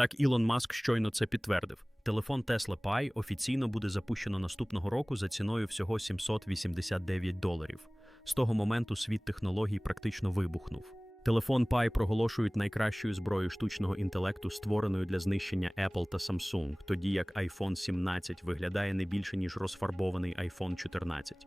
Так Ілон Маск щойно це підтвердив. Телефон Tesla Pi офіційно буде запущено наступного року за ціною всього 789 доларів. З того моменту світ технологій практично вибухнув. Телефон Pi проголошують найкращою зброєю штучного інтелекту, створеною для знищення Apple та Samsung, тоді як iPhone 17 виглядає не більше ніж розфарбований iPhone 14.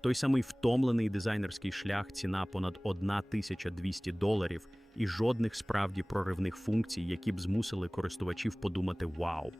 Той самий втомлений дизайнерський шлях, ціна понад 1200 доларів і жодних справді проривних функцій, які б змусили користувачів подумати «Вау!».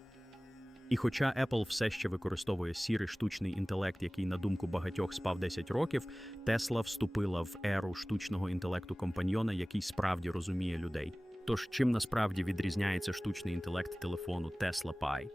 І хоча Apple все ще використовує сірий штучний інтелект, який, на думку багатьох, спав 10 років, Tesla вступила в еру штучного інтелекту компаньйона, який справді розуміє людей. Тож чим насправді відрізняється штучний інтелект телефону Tesla Pi?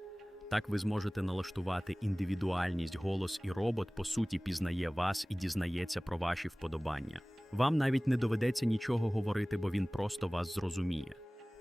Так ви зможете налаштувати індивідуальність, голос і робот по суті пізнає вас і дізнається про ваші вподобання. Вам навіть не доведеться нічого говорити, бо він просто вас зрозуміє.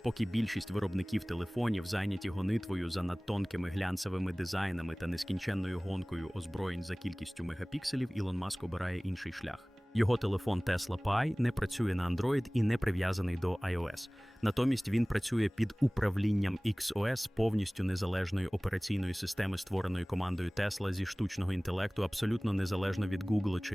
Поки більшість виробників телефонів зайняті гонитвою за надтонкими глянцевими дизайнами та нескінченною гонкою озброєнь за кількістю мегапікселів, Ілон Маск обирає інший шлях. Його телефон Tesla Pi не працює на Android і не прив'язаний до iOS. Натомість він працює під управлінням XOS повністю незалежної операційної системи, створеної командою Tesla зі штучного інтелекту, абсолютно незалежно від Google чи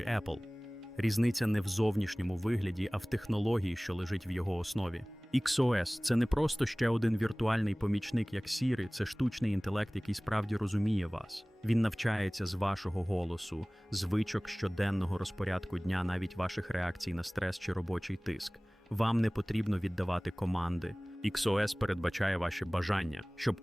Apple. Різниця не в зовнішньому вигляді, а в технології, що лежить в його основі. XOS – це не просто ще один віртуальний помічник, як Siri, це штучний інтелект, який справді розуміє вас. Він навчається з вашого голосу, звичок щоденного розпорядку дня, навіть ваших реакцій на стрес чи робочий тиск. Вам не потрібно віддавати команди. XOS передбачає ваші бажання. Щоб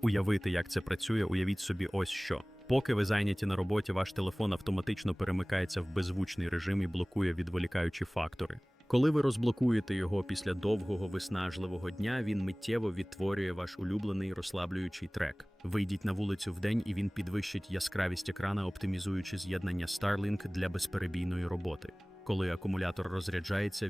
уявити, як це працює, уявіть собі ось що. Поки ви зайняті на роботі, ваш телефон автоматично перемикається в беззвучний режим і блокує відволікаючі фактори. Коли ви розблокуєте його після довгого виснажливого дня, він миттєво відтворює ваш улюблений розслаблюючий трек. Вийдіть на вулицю вдень, і він підвищить яскравість екрана, оптимізуючи з'єднання Starlink для безперебійної роботи. Коли акумулятор розряджається,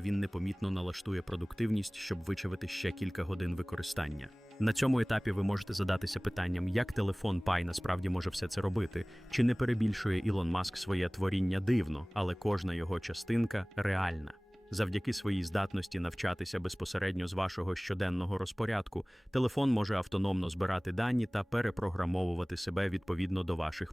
він непомітно налаштує продуктивність, щоб вичавити ще кілька годин використання. На цьому етапі ви можете задатися питанням, як телефон Pi насправді може все це робити, чи не перебільшує Ілон Маск своє творіння дивно, але кожна його частинка реальна. Завдяки своїй здатності навчатися безпосередньо з вашого щоденного розпорядку, телефон може автономно збирати дані та перепрограмовувати себе відповідно до ваших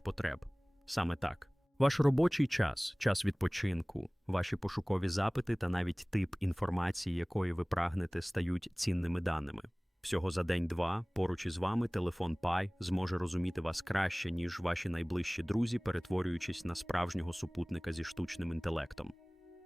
потреб. Саме так. Ваш робочий час, час відпочинку, ваші пошукові запити та навіть тип інформації, якої ви прагнете, стають цінними даними. Всього за день-два поруч із вами телефон Pi зможе розуміти вас краще, ніж ваші найближчі друзі, перетворюючись на справжнього супутника зі штучним інтелектом.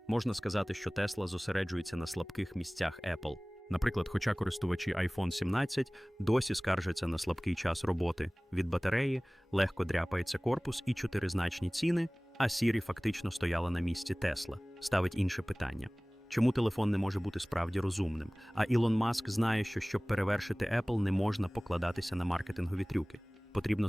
Можна сказати, що Tesla зосереджується на слабких місцях Apple. Наприклад, хоча користувачі iPhone 17 досі скаржаться на слабкий час роботи від батареї, легко дряпається корпус і чотиризначні ціни, а Siri фактично стояла на місці Tesla. Ставить інше питання. Чому телефон не може бути справді розумним? А Ілон Маск знає, що щоб перевершити Apple, не можна покладатися на маркетингові трюки. Потрібно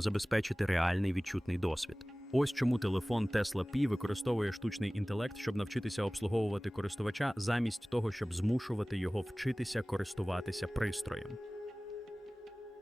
забезпечити реальний відчутний досвід. Ось чому телефон Tesla Pi використовує штучний інтелект, щоб навчитися обслуговувати користувача, замість того, щоб змушувати його вчитися користуватися пристроєм.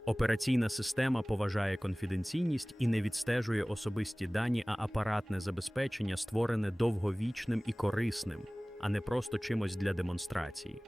Операційна система поважає конфіденційність і не відстежує особисті дані, а апаратне забезпечення створене довговічним і корисним, а не просто чимось для демонстрації.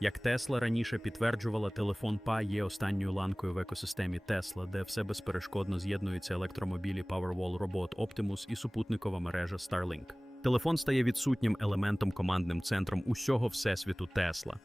Як Тесла раніше підтверджувала, телефон Pi є останньою ланкою в екосистемі Tesla, де все безперешкодно з'єднуються електромобілі Powerwall Robot Optimus і супутникова мережа Starlink. Телефон стає відсутнім елементом командним центром усього всесвіту Тесла.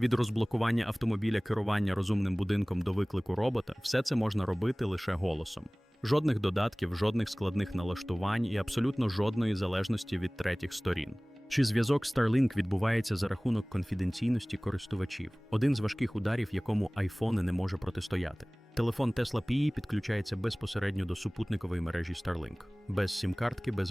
Від розблокування автомобіля керування розумним будинком до виклику робота, все це можна робити лише голосом. Жодних додатків, жодних складних налаштувань і абсолютно жодної залежності від третіх сторін. Чи зв'язок Starlink відбувається за рахунок конфіденційності користувачів? Один з важких ударів, якому iPhone не може протистояти. Телефон Tesla Pi підключається безпосередньо до супутникової мережі Starlink, без сім-картки, без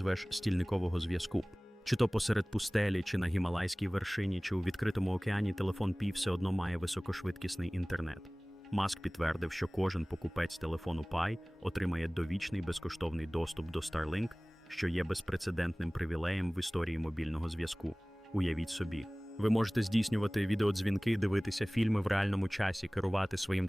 веж стільникового зв'язку. Чи то посеред пустелі, чи на гімалайській вершині, чи у відкритому океані телефон Pi все одно має високошвидкісний інтернет. Маск підтвердив, що кожен покупець телефону Pi отримає довічний безкоштовний доступ до Starlink, що є безпрецедентним привілеєм в історії мобільного зв'язку. Уявіть собі, ви можете здійснювати відеодзвінки, дивитися фільми в реальному часі, керувати своїм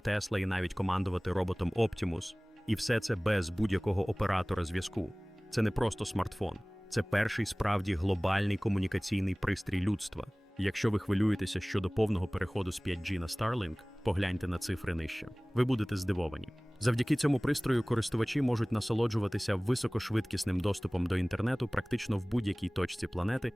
Тесла і навіть командувати роботом Optimus. І все це без будь-якого оператора зв'язку. Це не просто смартфон, це перший справді глобальний комунікаційний пристрій людства. Якщо ви хвилюєтеся щодо повного переходу з 5G на Starlink, погляньте на цифри нижче. Ви будете здивовані. Завдяки цьому пристрою користувачі можуть насолоджуватися високошвидкісним доступом до інтернету практично в будь-якій точці планети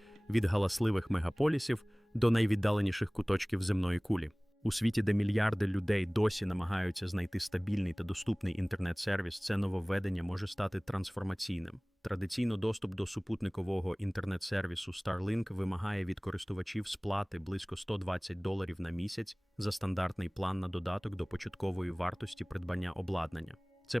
від галасливих мегаполісів до найвіддаленіших куточків земної кулі. У світі, де мільярди людей досі намагаються знайти стабільний та доступний інтернет-сервіс, це нововведення може стати трансформаційним. Традиційно доступ до супутникового інтернет-сервісу Starlink вимагає від користувачів сплати близько 120 доларів на місяць за стандартний план на додаток до початкової вартості придбання обладнання. Це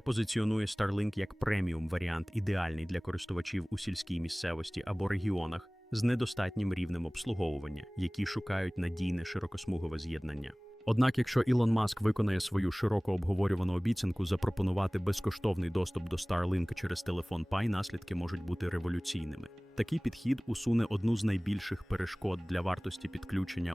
позиціонує Starlink як преміум варіант, ідеальний для користувачів у сільській місцевості або регіонах з недостатнім рівнем обслуговування, які шукають надійне широкосмугове з'єднання. Однак, якщо Ілон Маск виконає свою широко обговорювану обіцянку запропонувати безкоштовний доступ до Starlink через телефон Pi, наслідки можуть бути революційними. Такий підхід усуне одну з найбільших перешкод для вартості підключення,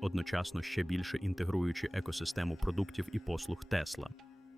одночасно ще більше інтегруючи екосистему продуктів і послуг Тесла.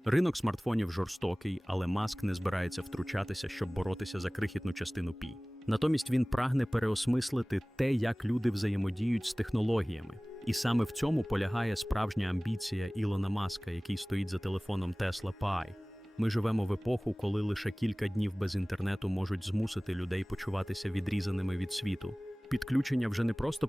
Ринок смартфонів жорстокий, але Маск не збирається втручатися, щоб боротися за крихітну частину пі. Натомість він прагне переосмислити те, як люди взаємодіють з технологіями. І саме в цьому полягає справжня амбіція Ілона Маска, який стоїть за телефоном Tesla Pi. Ми живемо в епоху, коли лише кілька днів без інтернету можуть змусити людей почуватися відрізаними від світу. Підключення вже не просто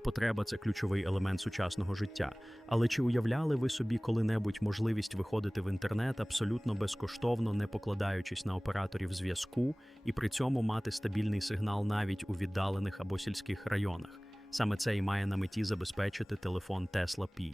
потреба, це ключовий елемент сучасного життя. Але чи уявляли ви собі коли-небудь можливість виходити в інтернет абсолютно безкоштовно, не покладаючись на операторів зв'язку, і при цьому мати стабільний сигнал навіть у віддалених або сільських районах? Саме це і має на меті забезпечити телефон Tesla Pi.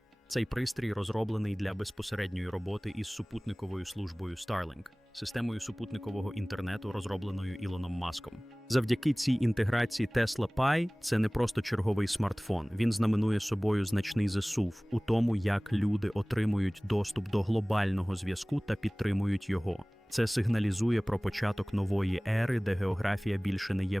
Цей пристрій розроблений для безпосередньої роботи із супутниковою службою Starlink, системою супутникового інтернету, розробленою Ілоном Маском. Завдяки цій інтеграції Tesla Pi це не просто черговий смартфон. Він знаменує собою значний засув у тому, як люди отримують доступ до глобального зв'язку та підтримують його. Це сигналізує про початок нової ери, де географія більше не є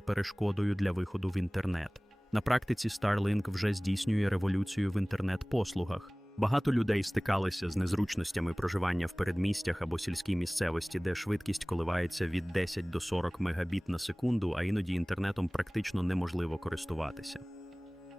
перешкодою для виходу в інтернет. На практиці Starlink вже здійснює революцію в інтернет-послугах. Багато людей стикалися з незручностями проживання в передмістях або сільській місцевості, де швидкість коливається від 10 до 40 мегабіт на секунду, а іноді інтернетом практично неможливо користуватися.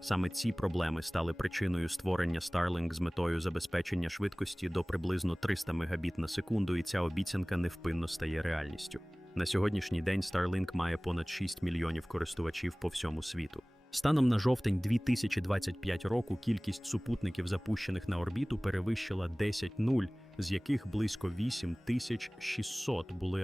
Саме ці проблеми стали причиною створення Starlink з метою забезпечення швидкості до приблизно 300 мегабіт на секунду, і ця обіцянка невпинно стає реальністю. На сьогоднішній день Starlink має понад 6 мільйонів користувачів по всьому світу. Станом на жовтень 2025 року кількість супутників, запущених на орбіту, перевищила 10 нуль, з яких близько 8600 були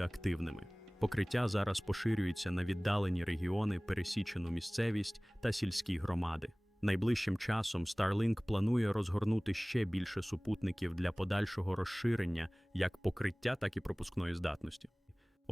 активними. Покриття зараз поширюється на віддалені регіони, пересічену місцевість та сільські громади. Найближчим часом Starlink планує розгорнути ще більше супутників для подальшого розширення як покриття, так і пропускної здатності.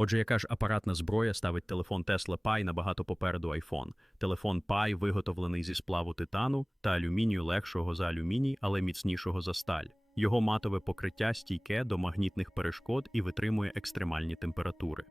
Отже, яка ж апаратна зброя ставить телефон Tesla Pi набагато попереду iPhone? Телефон Pi виготовлений зі сплаву титану та алюмінію легшого за алюміній, але міцнішого за сталь. Його матове покриття стійке до магнітних перешкод і витримує екстремальні температури.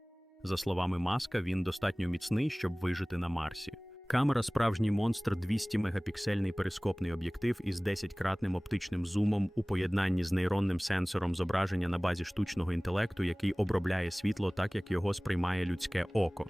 За словами Маска, він достатньо міцний, щоб вижити на Марсі. Камера справжній монстр 200 мегапіксельний перископний об'єктив із 10-кратним оптичним зумом у поєднанні з нейронним сенсором зображення на базі штучного інтелекту, який обробляє світло так, як його сприймає людське око.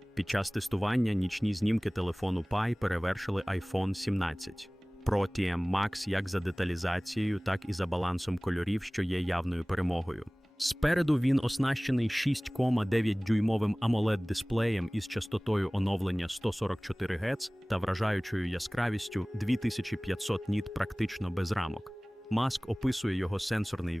Під час тестування нічні знімки телефону Pi перевершили iPhone 17 Pro TM Max як за деталізацією, так і за балансом кольорів, що є явною перемогою. Спереду він оснащений 6,9-дюймовим amoled дисплеєм із частотою оновлення 144 Гц та вражаючою яскравістю 2500 ніт практично без рамок. Маск описує його сенсорний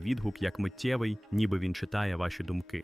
відгук як миттєвий, ніби він читає ваші думки.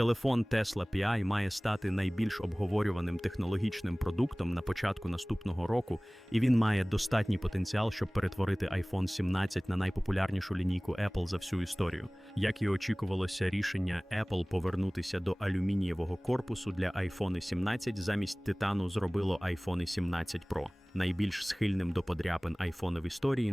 Телефон Tesla Pi має стати найбільш обговорюваним технологічним продуктом на початку наступного року, і він має достатній потенціал, щоб перетворити iPhone 17 на найпопулярнішу лінійку Apple за всю історію. Як і очікувалося, рішення Apple повернутися до алюмінієвого корпусу для iPhone 17 замість титану зробило iPhone 17 Pro. Найбільш схильним до подряпин iPhone в історії,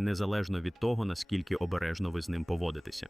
незалежно від того, наскільки обережно ви з ним поводитеся.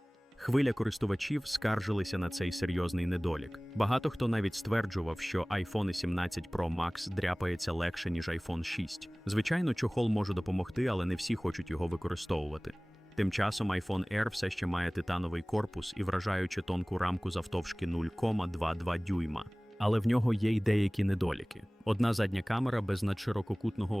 Хвиля користувачів скаржилися на цей серйозний недолік. Багато хто навіть стверджував, що iPhone 17 Pro Max дряпається легше, ніж iPhone 6. Звичайно, чохол може допомогти, але не всі хочуть його використовувати. Тим часом iPhone Air все ще має титановий корпус і вражаючи тонку рамку завтовшки 0,22 дюйма. Але в нього є й деякі недоліки. Одна задня камера без надширококутного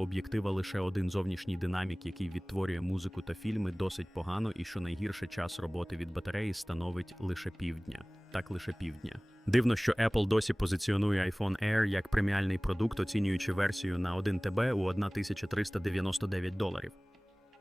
об'єктива лише один зовнішній динамік, який відтворює музику та фільми досить погано, і що найгірше час роботи від батареї становить лише півдня. Так лише півдня. Дивно, що Apple досі позиціонує iPhone Air як преміальний продукт, оцінюючи версію на 1 ТБ у 1399 доларів.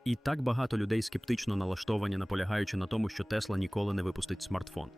І так багато людей скептично налаштовані, наполягаючи на тому, що Tesla ніколи не випустить смартфон.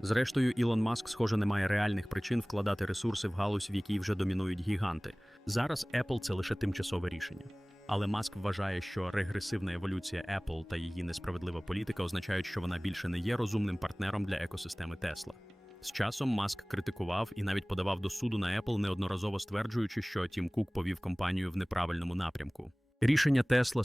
Зрештою, Ілон Маск, схоже, не має реальних причин вкладати ресурси в галузь, в якій вже домінують гіганти. Зараз Apple – це лише тимчасове рішення. Але Маск вважає, що регресивна еволюція Apple та її несправедлива політика означають, що вона більше не є розумним партнером для екосистеми Tesla. З часом Маск критикував і навіть подавав до суду на Apple, неодноразово стверджуючи, що Тім Кук повів компанію в неправильному напрямку. Рішення Тесла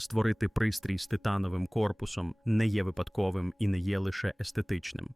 створити пристрій з титановим корпусом не є випадковим і не є лише естетичним.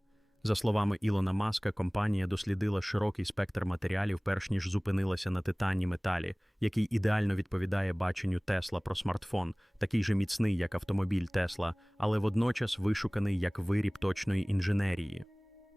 За словами Ілона Маска, компанія дослідила широкий спектр матеріалів, перш ніж зупинилася на титанні металі, який ідеально відповідає баченню Тесла про смартфон, такий же міцний, як автомобіль Тесла, але водночас вишуканий як виріб точної інженерії.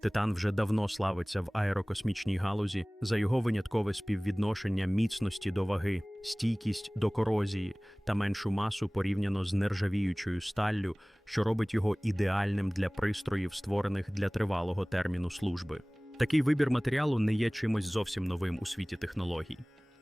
Титан вже давно славиться в аерокосмічній галузі за його виняткове співвідношення міцності до ваги, стійкість до корозії та меншу масу порівняно з нержавіючою сталлю, що робить його ідеальним для пристроїв, створених для тривалого терміну служби. Такий вибір матеріалу не є чимось зовсім новим у світі технологій.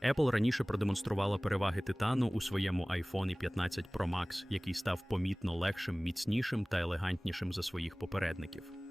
Apple раніше продемонструвала переваги титану у своєму iPhone 15 Pro Max, який став помітно легшим, міцнішим та елегантнішим за своїх попередників.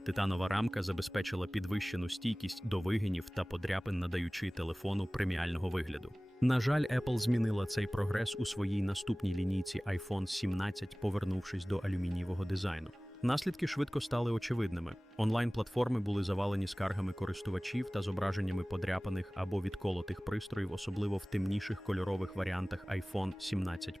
Титанова рамка забезпечила підвищену стійкість до вигинів та подряпин, надаючи телефону преміального вигляду. На жаль, Apple змінила цей прогрес у своїй наступній лінійці iPhone 17, повернувшись до алюмінієвого дизайну. Наслідки швидко стали очевидними. Онлайн-платформи були завалені скаргами користувачів та зображеннями подряпаних або відколотих пристроїв, особливо в темніших кольорових варіантах iPhone 17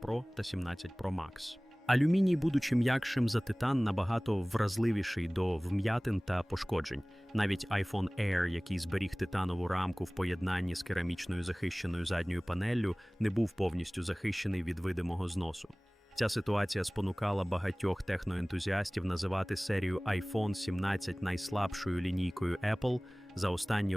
Pro та 17 Pro Max. Алюміній, будучи м'якшим за титан, набагато вразливіший до вм'ятин та пошкоджень. Навіть iPhone Air, який зберіг титанову рамку в поєднанні з керамічною захищеною задньою панеллю, не був повністю захищений від видимого зносу. Ця ситуація спонукала багатьох техноентузіастів називати серію iPhone 17 найслабшою лінійкою Apple за останні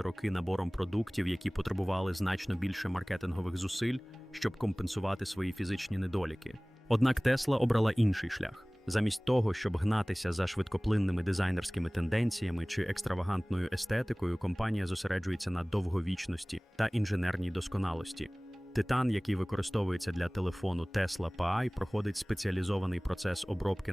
роки набором продуктів, які потребували значно більше маркетингових зусиль, щоб компенсувати свої фізичні недоліки. Однак Тесла обрала інший шлях. Замість того, щоб гнатися за швидкоплинними дизайнерськими тенденціями чи екстравагантною естетикою, компанія зосереджується на довговічності та інженерній досконалості. Титан, який використовується для телефону Tesla Pi, проходить спеціалізований процес обробки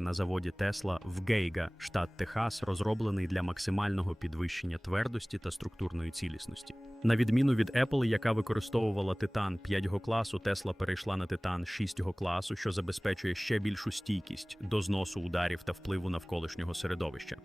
на заводі Tesla в Гейга, штат Техас, розроблений для максимального підвищення твердості та структурної цілісності. На відміну від Apple, яка використовувала титан 5 класу, Tesla перейшла на титан 6 класу, що забезпечує ще більшу стійкість до зносу ударів та впливу навколишнього середовища.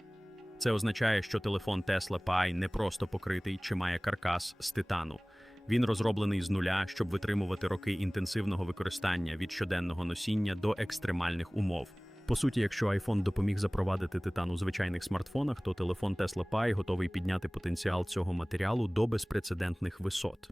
Це означає, що телефон Tesla Pi не просто покритий чи має каркас з титану. Він розроблений з нуля, щоб витримувати роки інтенсивного використання від щоденного носіння до екстремальних умов. По суті, якщо iPhone допоміг запровадити титан у звичайних смартфонах, то телефон Tesla Pi готовий підняти потенціал цього матеріалу до безпрецедентних висот.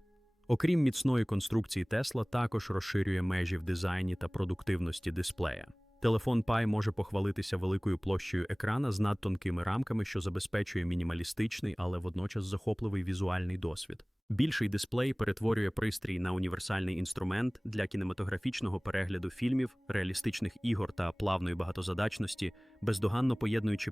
Окрім міцної конструкції Tesla, також розширює межі в дизайні та продуктивності дисплея. Телефон Pi може похвалитися великою площею екрана з надтонкими рамками, що забезпечує мінімалістичний, але водночас захопливий візуальний досвід. Більший дисплей перетворює пристрій на універсальний інструмент для кінематографічного перегляду фільмів, реалістичних ігор та плавної багатозадачності, бездоганно поєднуючи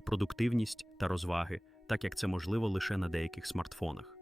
продуктивність та розваги, так як це можливо лише на деяких смартфонах.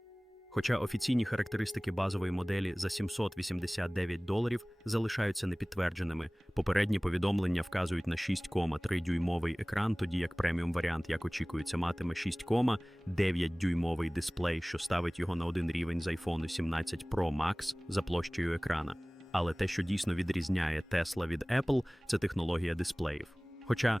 Хоча офіційні характеристики базової моделі за 789 доларів залишаються непідтвердженими, попередні повідомлення вказують на 6,3 дюймовий екран, тоді як преміум варіант, як очікується, матиме 6,9 дюймовий дисплей, що ставить його на один рівень з iPhone 17 Pro Max за площею екрана. Але те, що дійсно відрізняє Tesla від Apple, це технологія дисплеїв. Хоча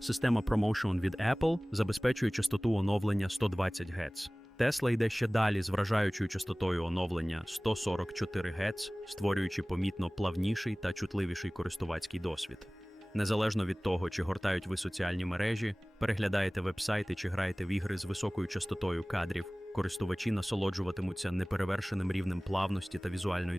система Promotion від Apple забезпечує частоту оновлення 120 Гц. Тесла йде ще далі з вражаючою частотою оновлення 144 Гц, створюючи помітно плавніший та чутливіший користувацький досвід. Незалежно від того, чи гортають ви соціальні мережі, переглядаєте вебсайти чи граєте в ігри з високою частотою кадрів, користувачі насолоджуватимуться неперевершеним рівнем плавності та візуальної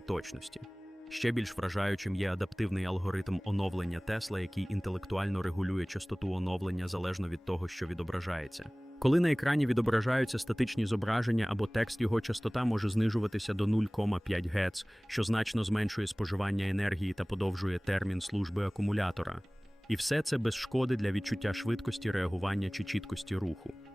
точності. Ще більш вражаючим є адаптивний алгоритм оновлення Тесла, який інтелектуально регулює частоту оновлення залежно від того, що відображається. Коли на екрані відображаються статичні зображення або текст, його частота може знижуватися до 0,5 Гц, що значно зменшує споживання енергії та подовжує термін служби акумулятора. І все це без шкоди для відчуття швидкості реагування чи чіткості руху.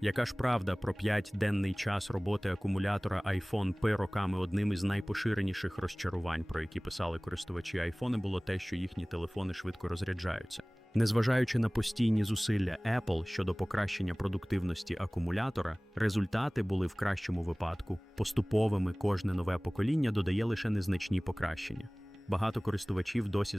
Яка ж правда про 5-денний час роботи акумулятора iPhone P роками одним із найпоширеніших розчарувань, про які писали користувачі iPhone, було те, що їхні телефони швидко розряджаються. Незважаючи на постійні зусилля Apple щодо покращення продуктивності акумулятора, результати були в кращому випадку поступовими. Кожне нове покоління додає лише незначні покращення. Багато користувачів досі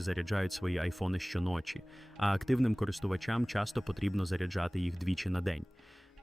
заряджають свої айфони щоночі, а активним користувачам часто потрібно заряджати їх двічі на день.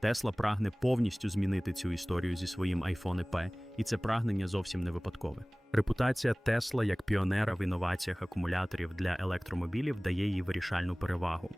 Тесла прагне повністю змінити цю історію зі своїм iPhone P, і це прагнення зовсім не випадкове. Репутація Тесла як піонера в інноваціях акумуляторів для електромобілів дає їй вирішальну перевагу.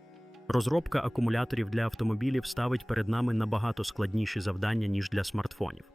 Розробка акумуляторів для автомобілів ставить перед нами набагато складніші завдання, ніж для смартфонів.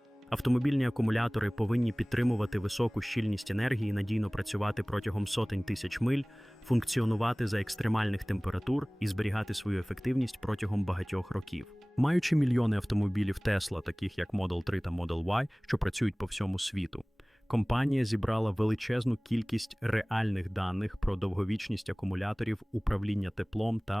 Автомобільні акумулятори повинні підтримувати високу щільність енергії, надійно працювати протягом сотень тисяч миль, функціонувати за екстремальних температур і зберігати свою ефективність протягом багатьох років. Маючи мільйони автомобілів Tesla, таких як Model 3 та Model Y, що працюють по всьому світу, компанія зібрала величезну кількість реальних даних про довговічність акумуляторів, управління теплом та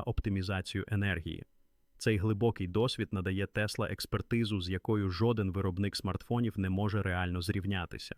оптимізацію енергії. Цей глибокий досвід надає Тесла експертизу, з якою жоден виробник смартфонів не може реально зрівнятися.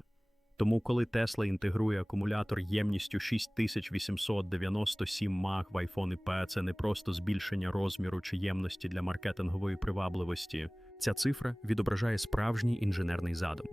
Тому, коли Тесла інтегрує акумулятор ємністю 6897 мах в iPhone P, це не просто збільшення розміру чи ємності для маркетингової привабливості. Ця цифра відображає справжній інженерний задум.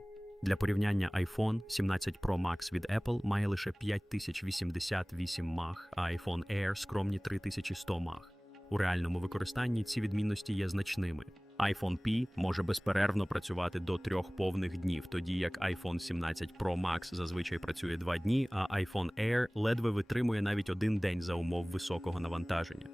Для порівняння iPhone 17 Pro Max від Apple має лише 5088 мах, а iPhone Air скромні 3100 мах. У реальному використанні ці відмінності є значними. iPhone P може безперервно працювати до трьох повних днів, тоді як iPhone 17 Pro Max зазвичай працює два дні, а iPhone Air ледве витримує навіть один день за умов високого навантаження.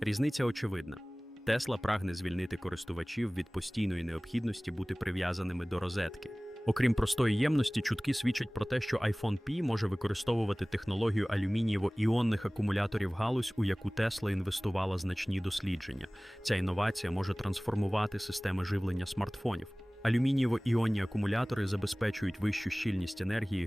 Різниця очевидна. Tesla прагне звільнити користувачів від постійної необхідності бути прив'язаними до розетки. Окрім простої ємності, чутки свідчать про те, що iPhone P може використовувати технологію алюмінієво-іонних акумуляторів галузь, у яку Тесла інвестувала значні дослідження. Ця інновація може трансформувати системи живлення смартфонів. Алюмінієво-іонні акумулятори забезпечують вищу щільність енергії,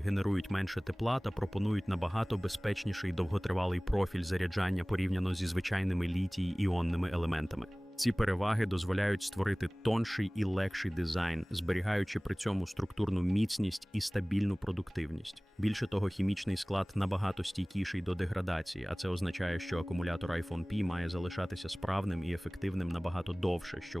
генерують менше тепла та пропонують набагато безпечніший довготривалий профіль заряджання порівняно зі звичайними літій-іонними елементами. Ці переваги дозволяють створити тонший і легший дизайн, зберігаючи при цьому структурну міцність і стабільну продуктивність. Більше того, хімічний склад набагато стійкіший до деградації, а це означає, що акумулятор iPhone P має залишатися справним і ефективним набагато довше, що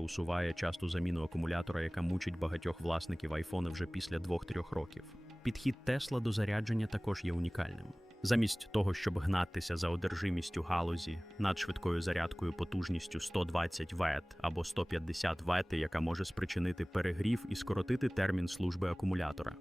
усуває часту заміну акумулятора, яка мучить багатьох власників iPhone вже після 2-3 років. Підхід Tesla до зарядження також є унікальним. Замість того, щоб гнатися за одержимістю галузі надшвидкою зарядкою потужністю 120 Вт або 150 Вт, яка може спричинити перегрів і скоротити термін служби акумулятора.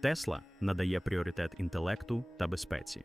Тесла надає пріоритет інтелекту та безпеці.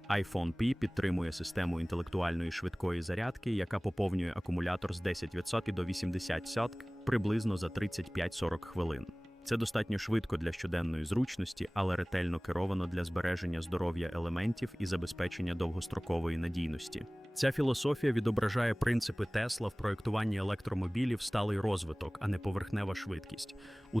iPhone P підтримує систему інтелектуальної швидкої зарядки, яка поповнює акумулятор з 10% до 80% приблизно за 35-40 хвилин. Це достатньо швидко для щоденної зручності, але ретельно керовано для збереження здоров'я елементів і забезпечення довгострокової надійності. Ця філософія відображає принципи Тесла в проєктуванні електромобілів сталий розвиток, а не поверхнева швидкість. У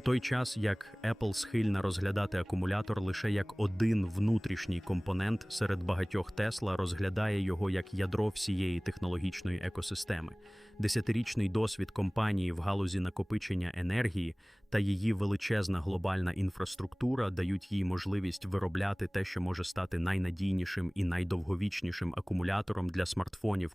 той час як Apple схильна розглядати акумулятор лише як один внутрішній компонент серед багатьох Тесла розглядає його як ядро всієї технологічної екосистеми. Десятирічний досвід компанії в галузі накопичення енергії та її величезна глобальна інфраструктура дають їй можливість виробляти те, що може стати найнадійнішим і найдовговічнішим акумулятором для смартфонів,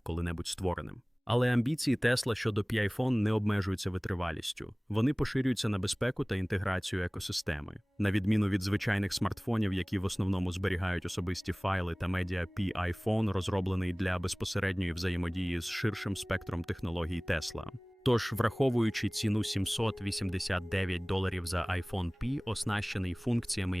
коли-небудь створеним. Але амбіції Tesla щодо P-iPhone не обмежуються витривалістю. Вони поширюються на безпеку та інтеграцію екосистеми. На відміну від звичайних смартфонів, які в основному зберігають особисті файли та медіа P-iPhone, розроблений для безпосередньої взаємодії з ширшим спектром технологій Tesla. Тож, враховуючи ціну 789 доларів за iPhone P, оснащений функціями,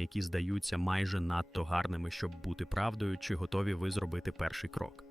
які здаються майже надто гарними, щоб бути правдою, чи готові ви зробити перший крок.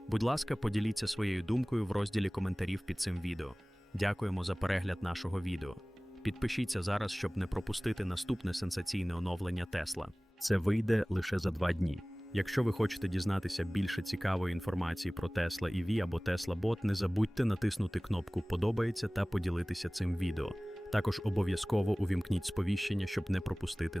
Будь ласка, поділіться своєю думкою в розділі коментарів під цим відео. Дякуємо за перегляд нашого відео. Підпишіться зараз, щоб не пропустити наступне сенсаційне оновлення Тесла. Це вийде лише за два дні. Якщо ви хочете дізнатися більше цікавої інформації про Tesla EV або Tesla Bot, не забудьте натиснути кнопку Подобається та поділитися цим відео. Також обов'язково увімкніть сповіщення, щоб не пропустити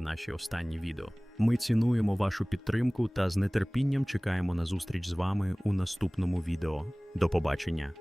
наші останні відео. Ми цінуємо вашу підтримку та з нетерпінням чекаємо на зустріч з вами у наступному відео. До побачення!